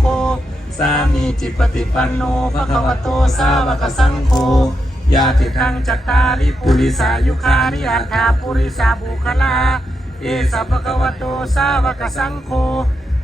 โฆสามีจิตปฏิปันโนภะคะวะโตสาวกสังโฆญาติทังจัตตาริปุริสายุคาริอัตถาปุริสาบุคลา เอสัพพะคะวะโตสาวกสังโฆ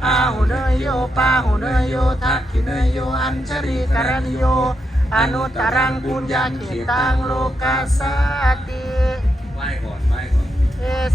อาหุเนยโยปาหุเนยโยทักขิเนยโยอัญชรีกรณิโยอนุตตรังปุญญาเขตังโลกาสติไหว้ก่อนไหว้ก่อน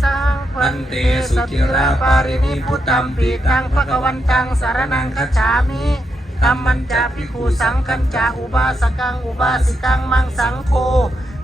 สังพันเตสุกิราปารินิพุตตัมปีตังภะคะวันตังสารนังคัจฉามิกัมมันจาภิกขุสังคัญจาอุบาสกังอุบาสิกังมังสังโฆ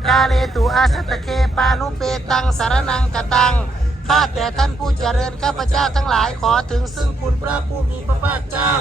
กาเลตุอาสัตตเคปานุเปตังสารนังกตังข้าแต่ท่านผู้เจริญข้าพเจ้าทั้งหลายขอถึงซึ่งคุณพระผู้มีพระภาคเจ้า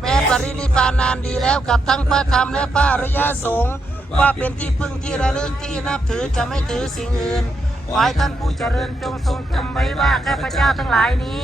แม้ปรินิพานนานดีแล้วกับทั้งพระธรรมและพระอริยสงฆ์ว่าเป็นที่พึ่งที่ระลึกที่นับถือจะไม่ถือสิ่งอื่น ขอให้ท่านผู้เจริญจงทรงจำไว้ว่าข้าพเจ้าทั้งหลายนี้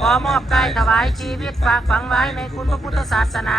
ขอมอบกายถวายชีวิตฝากฝังไว้ในคุณพระพุทธศาสนา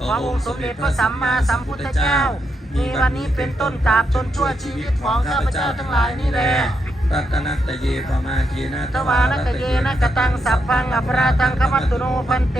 ขององค์สมเด็จพระสัมมาสัมพุทธเจ้ามีวันนี้เป็นต้นตาบจนชั่วชีวิตของข้าพเจ้าทั้งหลายนี่แหละรัตนัตเยปมาเกนะทวารกเยนะกตังสัพพังอภราตังขมัตุโนพันเต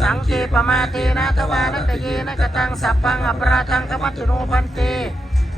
สังเกปมาเทนะทวารกเยนะกตังสัพพังอภราตังขมัตุโนพันเต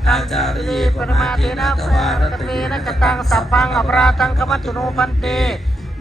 อาจารยีปรมาเทนะทวารกเยนะกตังสัพพังอภราตังขมัตุโนพันเต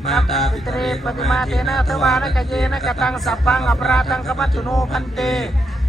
มาตาปิตเรปฏิมาเทนะทวารกเยนะกตังสัพพังอภราตังขมัตุโนพันเต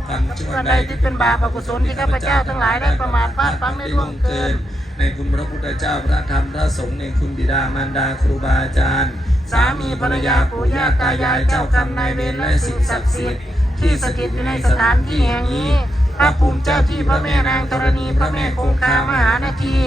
ทำชั่วส่วนใดที่เป็นบาปอกุศลที่ข้าพเจ้าทั้งหลายได้ประมาทพลาดพลั้งได้ล่วงเกิน ในคุณพระพุทธเจ้าพระธรรมพระสงฆ์ในคุณบิดามารดาครูบาอาจารย์ สามีภรรยาปู่ย่าตายายเจ้ากรรมนายเวรและสิ่งศักดิ์สิทธิ์ที่สถิตอยู่ในสถานที่แห่งนี้ พระภูมิเจ้าที่พระแม่นางธรณีพระแม่คงคามหานาที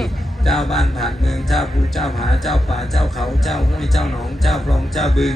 เจ้าบ้านผ่านเมืองเจ้าภูเจ้าผาเจ้าป่าเจ้าเขาเจ้าห้วยเจ้าหนองเจ้าคลองเจ้าบึง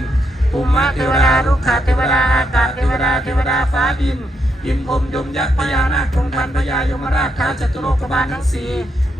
ภูมิเทวดาลูกขเทวดาอากาศเทวดาเทวดาฟ้าดินยิมพรหมยมยักษ์พญานาคพงพันพญายมราชท้าวจตุโลกบาลทั้งสี่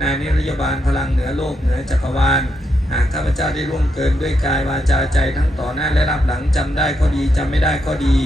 นายนิรยบาลพลังเหนือโลกเหนือจักรวาลหากข้าพเจ้าได้ล่วงเกินด้วยกายวาจาใจทั้งต่อหน้าและรับหลังจำได้ก็ดีจำไม่ได้ก็ดี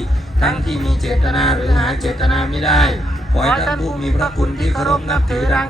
ทั้งที่มีเจตนาหรือหาเจตนาไม่ได้ ขอให้ท่านผู้มีพระคุณที่เคารพนับถือรัง